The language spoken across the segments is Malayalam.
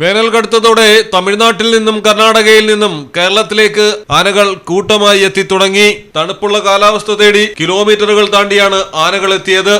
വേനൽ കടുത്തതോടെ തമിഴ്നാട്ടിൽ നിന്നും കർണാടകയിൽ നിന്നും കേരളത്തിലേക്ക് ആനകൾ കൂട്ടമായി എത്തി തുടങ്ങി. തണുപ്പുള്ള കാലാവസ്ഥ തേടി കിലോമീറ്ററുകൾ താണ്ടിയാണ് ആനകൾ എത്തിയത്.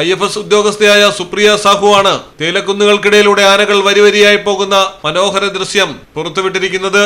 ഐ എഫ് എസ് ഉദ്യോഗസ്ഥയായ സുപ്രിയ സാഹു ആണ് തേയിലക്കുന്നുകൾക്കിടയിലൂടെ ആനകൾ വരിവരിയായി പോകുന്ന മനോഹര ദൃശ്യം പുറത്തുവിട്ടിരിക്കുന്നത്.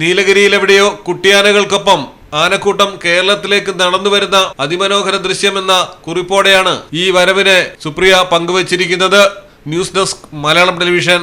നീലഗിരിയിലെവിടെയോ കുട്ടിയാനകൾക്കൊപ്പം ആനക്കൂട്ടം കേരളത്തിലേക്ക് നടന്നു വരുന്ന അതിമനോഹര ദൃശ്യമെന്ന കുറിപ്പോടെയാണ് ഈ വരവിനെ സുപ്രിയ പങ്കുവച്ചിരിക്കുന്നത്. News desk Malayalam television.